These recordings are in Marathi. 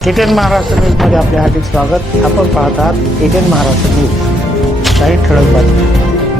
एटीएन महाराष्ट्र न्यूजमध्ये आपले हार्दिक स्वागत. आपण पाहत आहात एटीएन महाराष्ट्र न्यूज. काही ठळक बातमी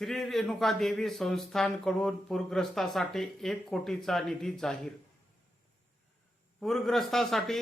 श्री रेणुका देवी संस्थानकडून पूरग्रस्तासाठी एक कोटीचा निधी जाहीर. पूरग्रस्तासाठी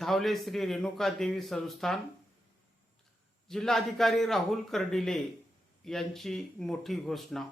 धावले श्री रेणुका देवी संस्थान. जिल्हाधिकारी राहुल कर्डिले यांची मोठी घोषणा.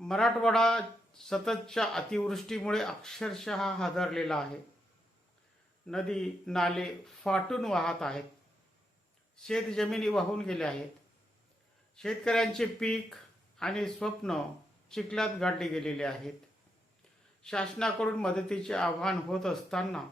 मराठवाडा सततच्या अतिवृष्टीमुळे अक्षरशः हादरलेला आहे. नदी नाले फाटून वाहत आहेत. शेत जमिनी वाहून गेल्या आहेत. शेतकऱ्यांचे पीक आणि स्वप्न चिखलात गाडले गेलेले आहेत. शासनाकडून मदतीचे आव्हान होत असताना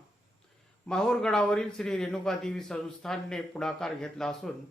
माहूरगडावरील श्री रेणुकादेवी संस्थानने पुढाकार घेतला असून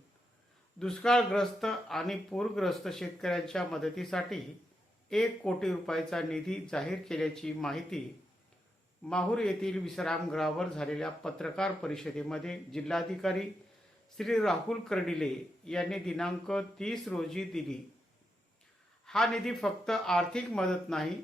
दुष्काळग्रस्त आणि पूरग्रस्त शेतकऱ्यांच्या मदतीसाठी एक कोटी रुपयाचा निधी जाहीर केल्याची माहिती माहूर येथील विश्रामगृहावर झालेल्या पत्रकार परिषदेमध्ये जिल्हाधिकारी श्री राहुल कर्डिले यांनी दिनांक तीस रोजी दिली. हा निधी फक्त आर्थिक मदत नाही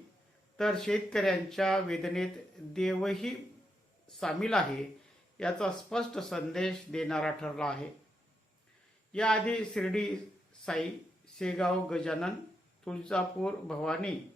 तर शेतकऱ्यांच्या वेदनेत देवही सामील आहे याचा स्पष्ट संदेश देणारा ठरला आहे. याआधी शिर्डी साई शेगाव गजानन तुळजापूर भवानी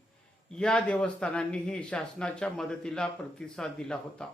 या देवस्थानांनीही शासनाच्या मदतीला प्रतिसाद दिला होता.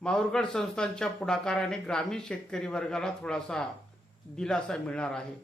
माहूरगड संस्थांच्या पुढाकाराने ग्रामीण शेतकरी वर्गाला थोडासा दिलासा मिळणार आहे.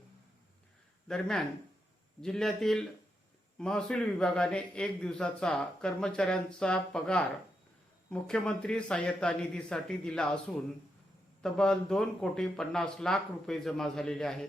दरम्यान जिल्ह्यातील महसूल विभागाने एक दिवसाचा कर्मचाऱ्यांचा पगार मुख्यमंत्री सहाय्यता निधीसाठी दिला असून तब्बल दोन कोटी पन्नास लाख रुपये जमा झालेले आहेत.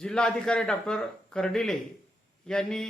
जिल्हाधिकारी डॉक्टर कर्डिले यांनी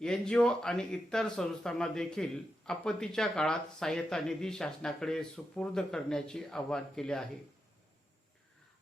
एन जी ओ आणि इतर संस्थांना देखील आपत्तीच्या काळात सहाय्यता निधी शासनाकडे सुपूर्द करण्याचे आवाहन केले आहे.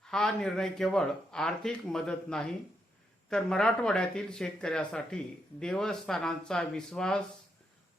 हा निर्णय केवळ आर्थिक मदत नाही तर मराठवाड्यातील शेतकऱ्यासाठी देवस्थानांचा विश्वास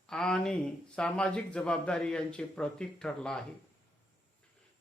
आणि सामाजिक जबाबदारी यांचे प्रतीक ठरला आहे.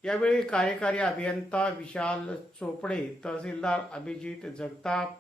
यावेळी कार्यकारी अभियंता विशाल चोपडे तहसीलदार अभिजित जगताप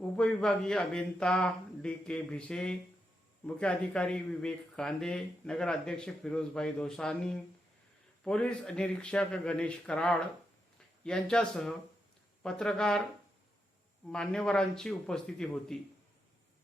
उपविभागीय अभियंता डी के भिसे मुख्याधिकारी विवेक कांदे नगराध्यक्ष फिरोजभाई दोसानी पोलीस निरीक्षक गणेश कराड यांच्यासह पत्रकार मान्यवरांची उपस्थिती होती.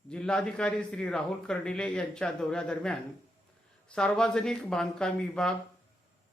जिल्हाधिकारी श्री राहुल कर्डिले यांच्या दौऱ्यादरम्यान सार्वजनिक बांधकाम विभाग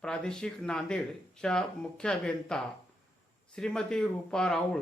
प्रादेशिक नांदेडच्या मुख्य अभियंता श्रीमती रूपा राऊळ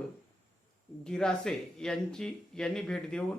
गिरासे यांची यांनी भेट देऊन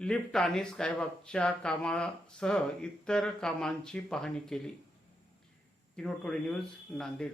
लिफ्ट आणि स्कायवॉकच्या कामासह इतर कामांची पाहणी केली. किनोटोडे न्यूज नांदेड.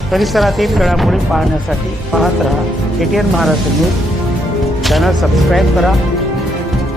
परिसरातील घडामोडी पाहण्यासाठी पाहत रहा. ATN Maharashtra news. Channel subscribe करा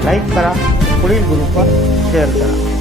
लाईक करा पुढील ग्रुपवर शेअर करा.